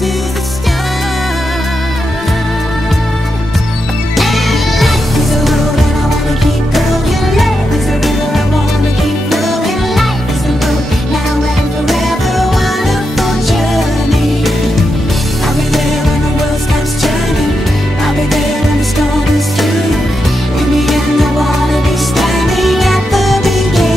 the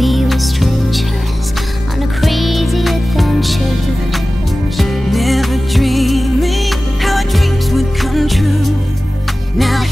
We were strangers on a crazy adventure. Never dreaming how our dreams would come true. Now